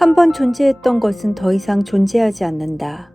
한번 존재했던 것은 더 이상 존재하지 않는다.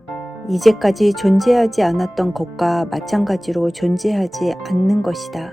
이제까지 존재하지 않았던 것과 마찬가지로 존재하지 않는 것이다.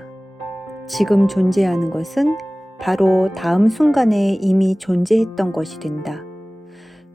지금 존재하는 것은 바로 다음 순간에 이미 존재했던 것이 된다.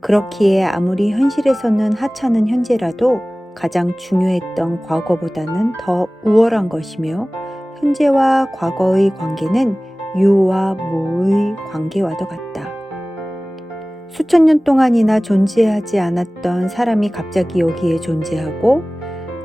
그렇기에 아무리 현실에서는 하찮은 현재라도 가장 중요했던 과거보다는 더 우월한 것이며 현재와 과거의 관계는 유와 무의 관계와도 같다. 수천 년 동안이나 존재하지 않았던 사람이 갑자기 여기에 존재하고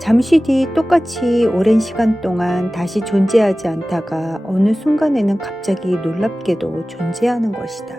잠시 뒤 똑같이 오랜 시간 동안 다시 존재하지 않다가 어느 순간에는 갑자기 놀랍게도 존재하는 것이다.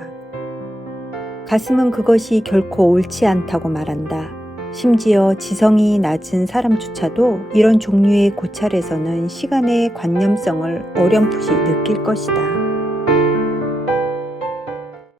가슴은 그것이 결코 옳지 않다고 말한다. 심지어 지성이 낮은 사람조차도 이런 종류의 고찰에서는 시간의 관념성을 어렴풋이 느낄 것이다.